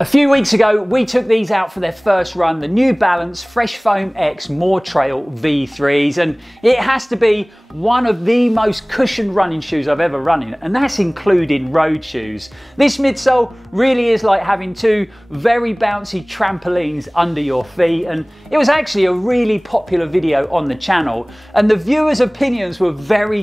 A few weeks ago, we took these out for their first run, the New Balance Fresh Foam X More Trail V3s, and it has to be one of the most cushioned running shoes I've ever run in, and that's including road shoes. This midsole really is like having two very bouncy trampolines under your feet, and it was actually a really popular video on the channel, and the viewers' opinions were very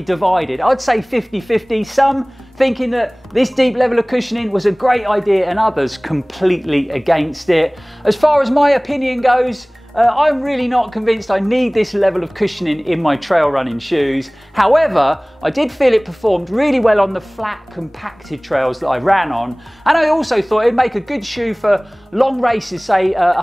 divided. I'd say 50-50, some thinking that this deep level of cushioning was a great idea and others completely against it. As far as my opinion goes, uh, I'm really not convinced I need this level of cushioning in my trail running shoes. However, I did feel it performed really well on the flat compacted trails that I ran on. And I also thought it'd make a good shoe for long races, say uh,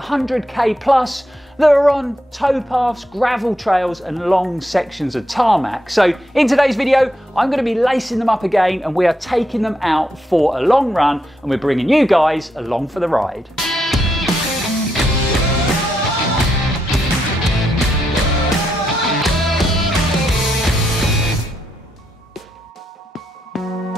100k plus, that are on towpaths, gravel trails and long sections of tarmac. So in today's video, I'm gonna be lacing them up again and we are taking them out for a long run and we're bringing you guys along for the ride.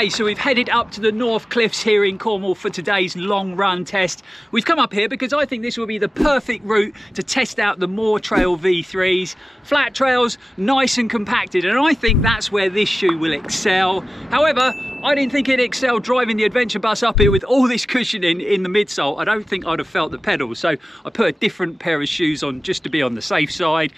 Okay, so we've headed up to the North Cliffs here in Cornwall for today's long run test. We've come up here because I think this will be the perfect route to test out the More Trail V3s. Flat trails, nice and compacted, and I think that's where this shoe will excel. However, I didn't think it'd excel driving the adventure bus up here with all this cushioning in the midsole. I don't think I'd have felt the pedals, so I put a different pair of shoes on just to be on the safe side.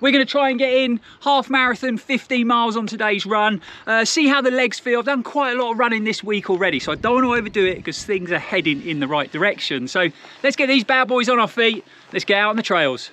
We're gonna try and get in half marathon, 15 miles on today's run, uh, see how the legs feel. I've done quite a lot of running this week already, so I don't want to overdo it because things are heading in the right direction. So let's get these bad boys on our feet. Let's get out on the trails.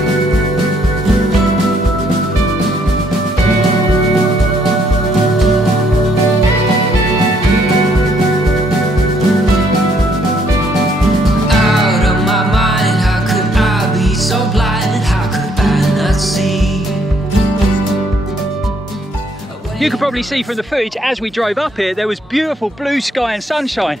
Probably see from the footage as we drove up here, there was beautiful blue sky and sunshine.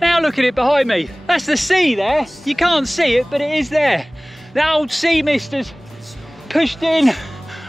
Now look at it behind me. That's the sea there. You can't see it, but it is there. The old sea mist has pushed in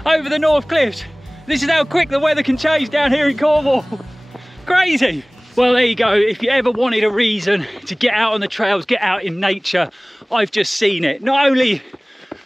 over the North Cliffs. This is how quick the weather can change down here in Cornwall. Crazy. Well, there you go. If you ever wanted a reason to get out on the trails, get out in nature, I've just seen it. Not only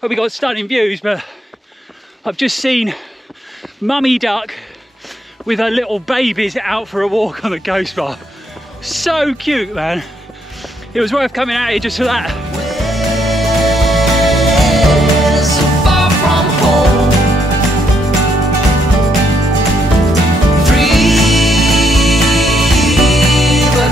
have we got stunning views, but I've just seen mummy duck with her little babies out for a walk on the Ghost Bar. So cute, man. It was worth coming out here just for that.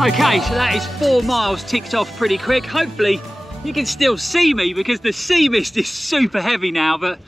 Okay, so that is four miles ticked off pretty quick. Hopefully you can still see me because the sea mist is super heavy now, but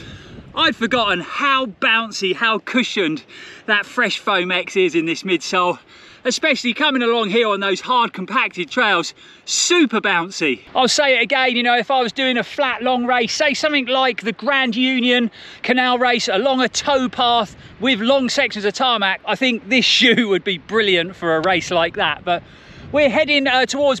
I'd forgotten how bouncy, how cushioned that Fresh Foam X is in this midsole especially coming along here on those hard compacted trails, super bouncy. I'll say it again, you know, if I was doing a flat long race, say something like the Grand Union Canal race along a towpath with long sections of tarmac, I think this shoe would be brilliant for a race like that. But we're heading uh, towards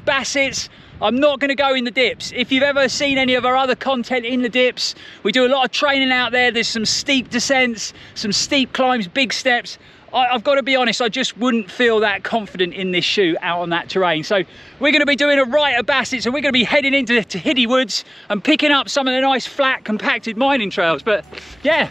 Bassett's, I'm not going to go in the dips. If you've ever seen any of our other content in the dips, we do a lot of training out there. There's some steep descents, some steep climbs, big steps. I, have got to be honest, I just wouldn't feel that confident in this shoe out on that terrain. So we're going to be doing a right at Bassett's and we're going to be heading into Tehidy Woods and picking up some of the nice flat compacted mining trails. But yeah,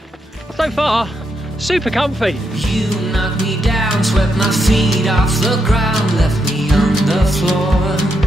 so far, super comfy. You knocked me down, swept my feet off the ground, left me on the floor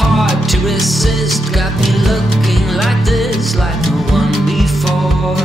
hard to resist. Got me looking like this, like no one before.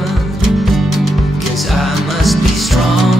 Cause I must be strong.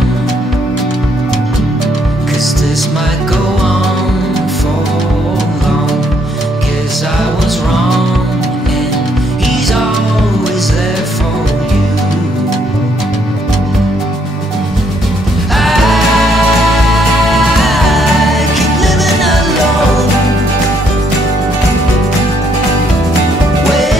Cause this might go on for long. Cause I was wrong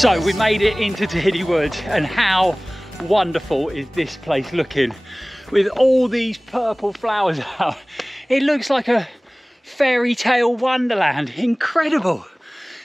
So we made it into Tehidy Woods and how wonderful is this place looking with all these purple flowers out. It looks like a fairy tale wonderland. Incredible.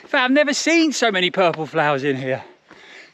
In fact, I've never seen so many purple flowers in here.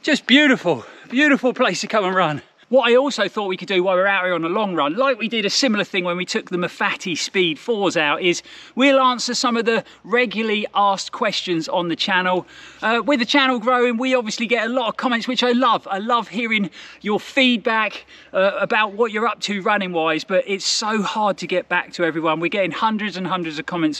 Just beautiful, beautiful place to come and run. What I also thought we could do while we're out here on a long run, like we did a similar thing when we took the Mafate Speed 4s out, is we'll answer some of the regularly asked questions on the channel. Uh, with the channel growing, we obviously get a lot of comments, which I love. I love hearing your feedback uh, about what you're up to running wise, but it's so hard to get back to everyone. We're getting hundreds and hundreds of comments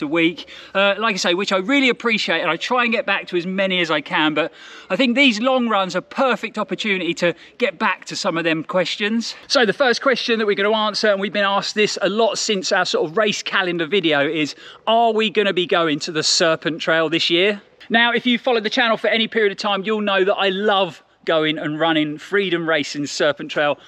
a week, uh, like I say, which I really appreciate, and I try and get back to as many as I can, but I think these long runs are perfect opportunity to get back to some of them questions. So the first question that we're going to answer, and we've been asked this a lot since our sort of race calendar video, is are we going to be going to the Serpent Trail this year? Now, if you follow the channel for any period of time, you'll know that I love going and running Freedom Racing Serpent Trail.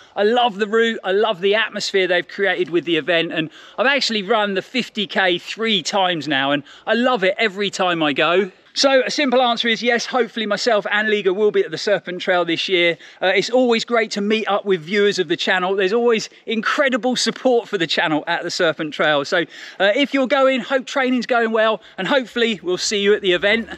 I love the route, I love the atmosphere they've created with the event, and I've actually run the 50k three times now, and I love it every time I go. So a simple answer is yes, hopefully myself and Liga will be at the Serpent Trail this year. Uh, it's always great to meet up with viewers of the channel. There's always incredible support for the channel at the Serpent Trail. So uh, if you're going, hope training's going well and hopefully we'll see you at the event.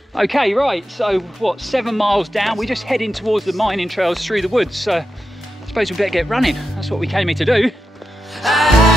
Okay, right, so what, seven miles down, we're just heading towards the mining trails through the woods. So I suppose we better get running. That's what we came here to do.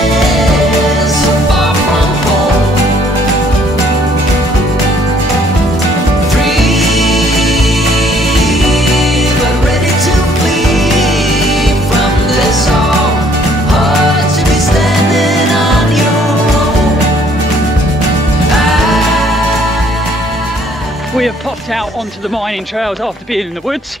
We have popped out onto the mining trails after being in the woods.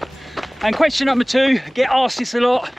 And question number two, get asked this a lot.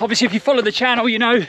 Obviously, if you follow the channel, you know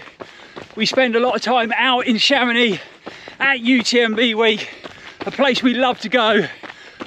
we spend a lot of time out in Chamonix at UTMB week, a place we love to go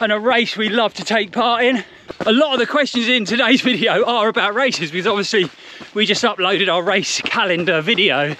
and a race we love to take part in. A lot of the questions in today's video are about races because obviously we just uploaded our race calendar video.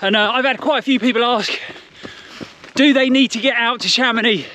And uh, I've had quite a few people ask, do they need to get out to Chamonix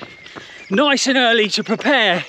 nice and early to prepare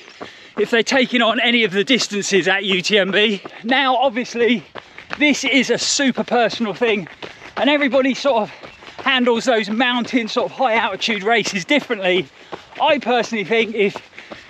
if they're taking on any of the distances at UTMB. Now, obviously, this is a super personal thing and everybody sort of handles those mountain sort of high altitude races differently. I personally think if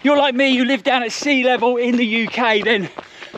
you're like me, you live down at sea level in the UK, then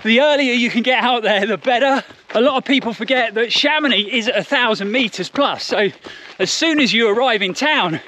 the earlier you can get out there, the better. A lot of people forget that Chamonix is at a thousand meters plus. So as soon as you arrive in town,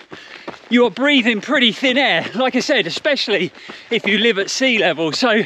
you're breathing pretty thin air. Like I said, especially if you live at sea level. So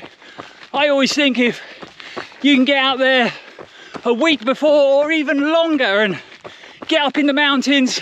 I always think if you can get out there a week before or even longer and get up in the mountains,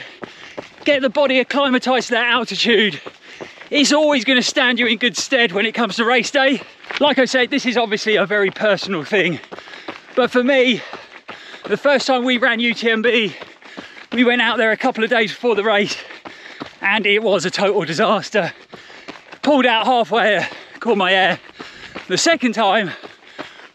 get the body acclimatized to that altitude, it's always going to stand you in good stead when it comes to race day. Like I said, this is obviously a very personal thing. But for me, the first time we ran UTMB, we went out there a couple of days before the race and it was a total disaster. Pulled out halfway, caught my air. The second time,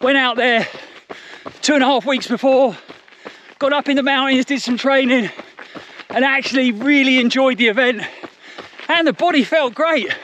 went out there two and a half weeks before, got up in the mountains, did some training, and actually really enjoyed the event. And the body felt great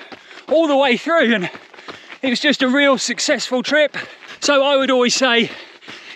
all the way through, and it was just a real successful trip. So I would always say,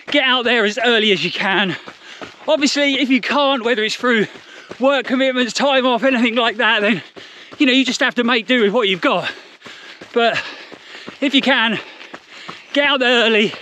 get out there as early as you can. Obviously, if you can't, whether it's through work commitments, time off, anything like that, then you know you just have to make do with what you've got. But if you can, get out there early,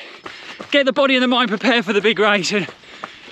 get the body and the mind prepared for the big race and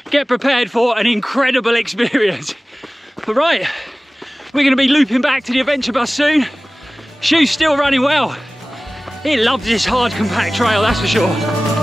get prepared for an incredible experience. But right, we're gonna be looping back to the adventure bus soon. Shoe's still running well. It loves this hard compact trail, that's for sure.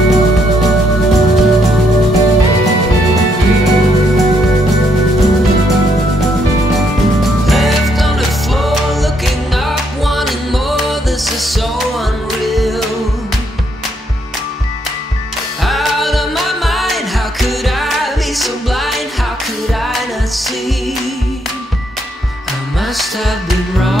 See? I must have been wrong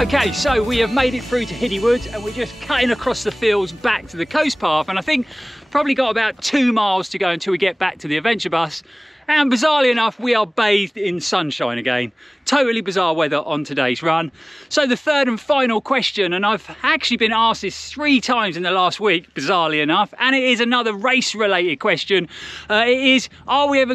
Okay, so we have made it through Tehidy Woods and we're just cutting across the fields back to the coast path. And I think probably got about two miles to go until we get back to the adventure bus. And bizarrely enough, we are bathed in sunshine again. Totally bizarre weather on today's run. So the third and final question, and I've actually been asked this three times in the last week, bizarrely enough, and it is another race related question. Uh, it is, are we ever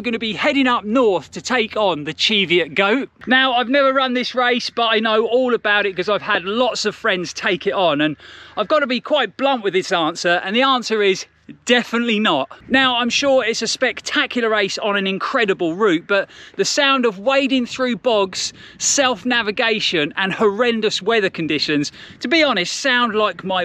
gonna be heading up north to take on the Cheviot Goat? Now, I've never run this race, but I know all about it because I've had lots of friends take it on. And I've got to be quite blunt with this answer. And the answer is Definitely not. Now, I'm sure it's a spectacular race on an incredible route, but the sound of wading through bogs, self-navigation and horrendous weather conditions, to be honest, sound like my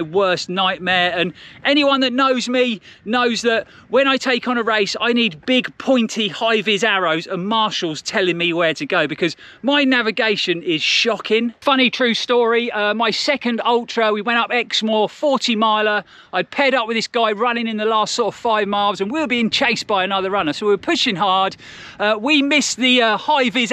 worst nightmare. And anyone that knows me knows that when I take on a race, I need big pointy high-vis arrows and marshals telling me where to go because my navigation is shocking. Funny true story, uh, my second ultra, we went up Exmoor, 40 miler. I'd paired up with this guy running in the last sort of five miles and we were being chased by another runner. So we were pushing hard. Uh, we missed the uh, high vis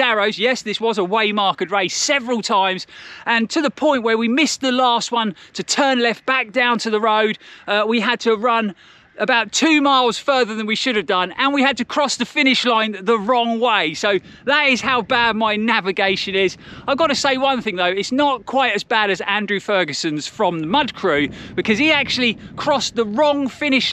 arrows. Yes, this was a Waymarked race several times. And to the point where we missed the last one to turn left back down to the road. Uh, we had to run about two miles further than we should have done and we had to cross the finish line the wrong way. So that is how bad my navigation is. I've got to say one thing though. It's not quite as bad as andrew ferguson's from the mud crew because he actually crossed the wrong finish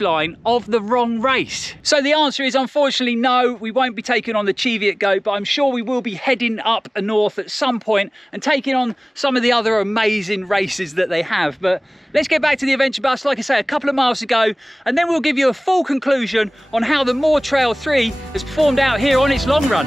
line of the wrong race. So the answer is unfortunately no. We won't be taking on the cheviot goat but i'm sure we will be heading up north at some point and taking on some of the other amazing races that they have. But let's get back to the adventure bus. Like i say a couple of miles to go and then we'll will give you a full conclusion on how the More Trail 3 has performed out here on its long run.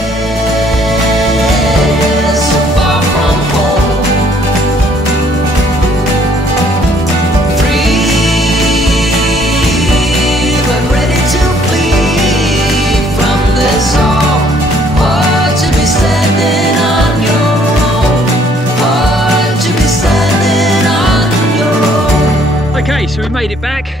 Okay, so we made it back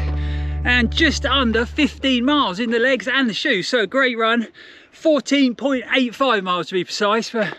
and just under 15 miles in the legs and the shoes. So a great run, 14.85 miles to be precise. But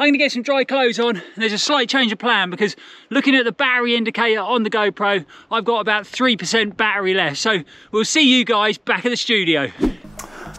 I'm gonna get some dry clothes on. There's a slight change of plan because looking at the battery indicator on the GoPro, I've got about 3% battery left. So we'll see you guys back at the studio.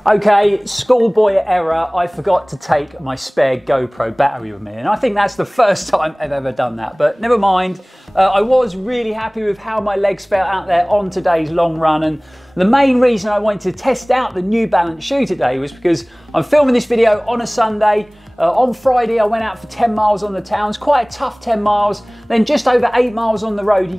Okay, schoolboy error, I forgot to take my spare GoPro battery with me. And I think that's the first time I've ever done that, but never mind. Uh, I was really happy with how my legs felt out there on today's long run. And the main reason I wanted to test out the New Balance shoe today was because I'm filming this video on a Sunday uh, on Friday, I went out for 10 miles on the towns, quite a tough 10 miles, then just over eight miles on the road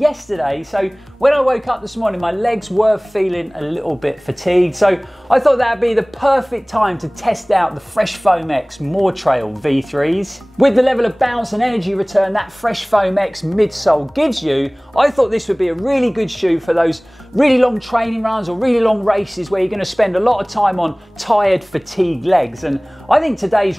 yesterday. So when I woke up this morning, my legs were feeling a little bit fatigued. So I thought that'd be the perfect time to test out the Fresh Foam X More Trail V3s. With the level of bounce and energy return that Fresh Foam X midsole gives you, I thought this would be a really good shoe for those really long training runs or really long races where you're going to spend a lot of time on tired, fatigued legs. And I think today's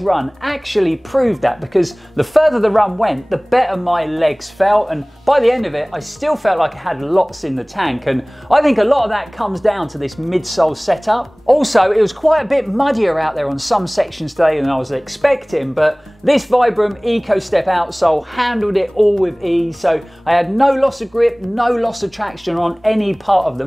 run actually proved that because the further the run went, the better my legs felt. And by the end of it, I still felt like I had lots in the tank. And I think a lot of that comes down to this midsole setup. Also, it was quite a bit muddier out there on some sections today than I was expecting, but this Vibram EcoStep outsole handled it all with ease. So I had no loss of grip, no loss of traction on any part of the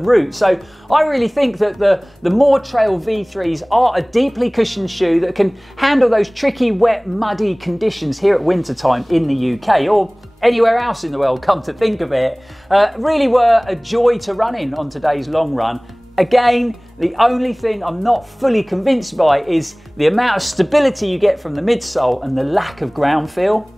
route. So I really think that the, the More Trail V3s are a deeply cushioned shoe that can handle those tricky, wet, muddy conditions here at wintertime in the UK or anywhere else in the world, come to think of it. Uh, really were a joy to run in on today's long run. Again, the only thing I'm not fully convinced by is the amount of stability you get from the midsole and the lack of ground feel.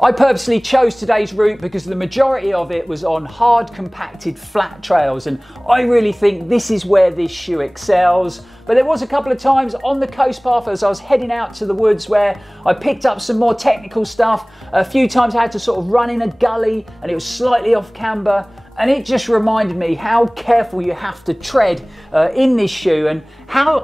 I purposely chose today's route because the majority of it was on hard compacted flat trails and I really think this is where this shoe excels. But there was a couple of times on the coast path as I was heading out to the woods where I picked up some more technical stuff. A few times I had to sort of run in a gully and it was slightly off camber and it just reminded me how careful you have to tread uh, in this shoe and how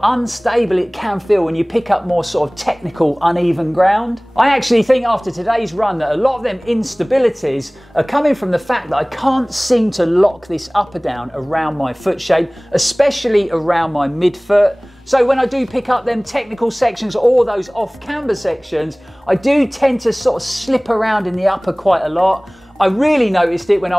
unstable it can feel when you pick up more sort of technical uneven ground. I actually think after today's run that a lot of them instabilities are coming from the fact that I can't seem to lock this up or down around my foot shape, especially around my midfoot. So when I do pick up them technical sections or those off camber sections, I do tend to sort of slip around in the upper quite a lot. I really noticed it when I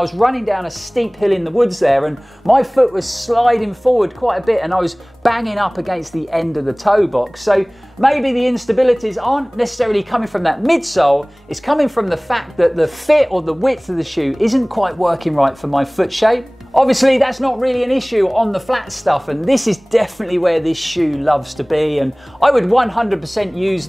was running down a steep hill in the woods there and my foot was sliding forward quite a bit and I was banging up against the end of the toe box. So maybe the instabilities aren't necessarily coming from that midsole, it's coming from the fact that the fit or the width of the shoe isn't quite working right for my foot shape. Obviously that's not really an issue on the flat stuff and this is definitely where this shoe loves to be and I would 100% use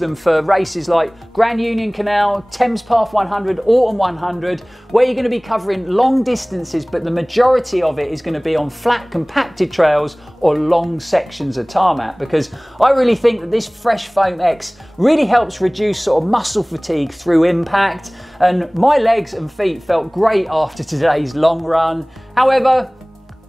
them for races like Grand Union Canal, Thames Path 100, Autumn 100 where you're going to be covering long distances but the majority of it is going to be on flat compacted trails or long sections of tarmac because I really think that this Fresh Foam X really helps reduce sort of muscle fatigue through impact and my legs and feet felt great after today's long run. However,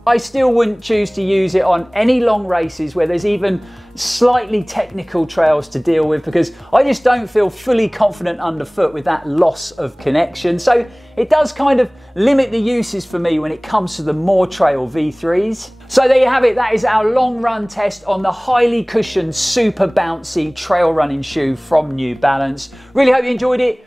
I still wouldn't choose to use it on any long races where there's even slightly technical trails to deal with because I just don't feel fully confident underfoot with that loss of connection. So it does kind of limit the uses for me when it comes to the more trail V3s. So there you have it, that is our long run test on the highly cushioned, super bouncy trail running shoe from New Balance. Really hope you enjoyed it,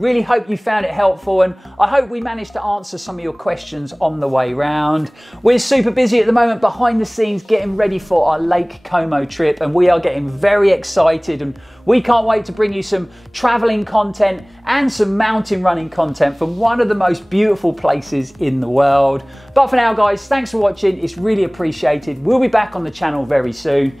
really hope you found it helpful and I hope we managed to answer some of your questions on the way round. We're super busy at the moment behind the scenes getting ready for our Lake Como trip and we are getting very excited and we can't wait to bring you some traveling content and some mountain running content from one of the most beautiful places in the world. But for now, guys, thanks for watching. It's really appreciated. We'll be back on the channel very soon.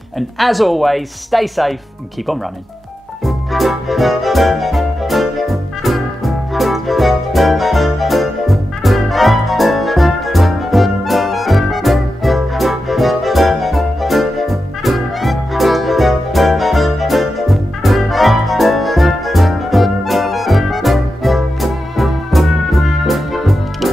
And as always, stay safe and keep on running.